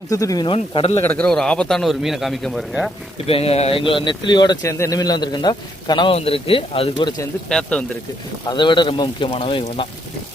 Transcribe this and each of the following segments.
தூத்துக்குடி மீனவன் கடலில் கிடக்கிற ஒரு ஆபத்தான ஒரு மீனை காமிக்க பாருங்க. இப்போ எங்கள் எங்களோட நெத்திலியோட சேர்ந்து என்ன மீன்லாம் வந்திருக்குன்னா கனவை வந்திருக்கு அது கூட சேர்ந்து பேத்த வந்திருக்கு. அதை விட ரொம்ப முக்கியமானவன் இவன் தான்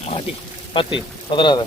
மாட்டி பத்தி பதறாத.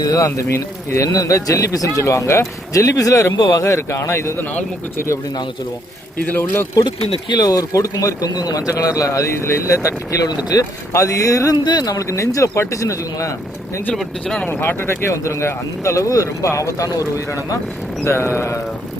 இதுதான் அந்த மீன். இது என்னன்னா ஜெல்லி பீஸ்னு சொல்லுவாங்க. ஜெல்லி பீஸில் ரொம்ப வகை இருக்கு. ஆனால் இது வந்து நாலு மூக்கு சொறி அப்படின்னு நாங்கள் சொல்லுவோம். இதில் உள்ள கொடுக்கு இந்த கீழே ஒரு கொடுக்கு மாதிரி தொங்குங்க மஞ்சள் கலரில் அது இதில் இல்லை தட்டி கீழே விழுந்துட்டு அது இருந்து நம்மளுக்கு நெஞ்சில் பட்டுச்சுன்னு வச்சுக்கோங்களேன். நெஞ்சில் பட்டுச்சுன்னா நம்மளுக்கு ஹார்ட் அட்டாக்கே வந்துருங்க. அந்த அளவு ரொம்ப ஆபத்தான ஒரு உயிரினம் தான் இந்த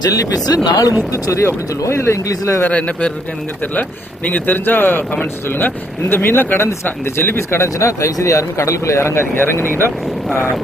ஜெல்லி பீஸ் நாலு மூக்கு சொறி அப்படின்னு சொல்லுவோம். இதில் இங்கிலீஷில் வேற என்ன பேர் இருக்குன்னு தெரியல. நீங்கள் தெரிஞ்சா கமெண்ட்ஸ் சொல்லுங்க. இந்த மீன்லாம் கடந்துச்சுன்னா இந்த ஜெல்லி பீஸ் கடந்துச்சுன்னா தயவுசெய்து யாருமே கடலுக்குள்ள இறங்காதீங்க. இறங்குனீங்கன்னா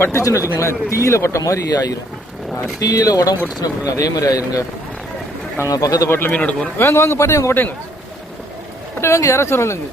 பட்டு பட்டுச்சுன்னு வச்சுக்கோங்களேன் தீயில பட்ட மாதிரி ஆயிரும். தீயில உடம்பு பட்டுச்சுன்னு பாருங்க, அதே மாதிரி ஆயிருங்க. நாங்கள் பக்கத்து பாட்டில் மீன் எடுக்க போகிறோம் வாங்க வாங்க பாட்டிங்க பாட்டிங்க. பாட்டி வாங்க யாராச்சும் வரலங்க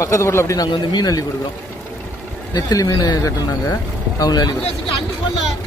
பக்கத்து பாட்டில் அப்படி நாங்கள் வந்து மீன் அள்ளி கொடுக்குறோம். நெத்திலி மீன் கட்டுனாங்க அவங்கள அள்ளி கொடுக்குறோம்.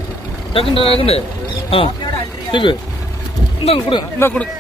டக்குண்டு டக்குண்டு ஆ இந்தாங்க கொடுங்க இந்தா கொடுங்க.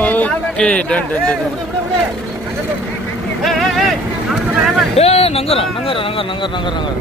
ஓகே டன் டன் டன் ஏ நங்கரா நங்கரா நங்கர் நங்கர் நங்கர் நங்கர்.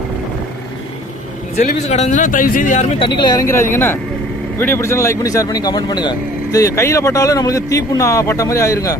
ஜெல்லி பீஸ் தயவு செய்து யாருமே தண்ணிக்குள்ள இறங்கிறாதீங்கன்னா வீடியோ பிடிச்சா லைக் பண்ணி ஷேர் பண்ணி கமெண்ட் பண்ணுங்க. இது கையில் பட்டாலும் நம்மளுக்கு தீப்புண்ணா பட்ட மாதிரி ஆயிருங்க.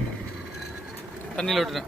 தண்ணியில் விட்டுறேன்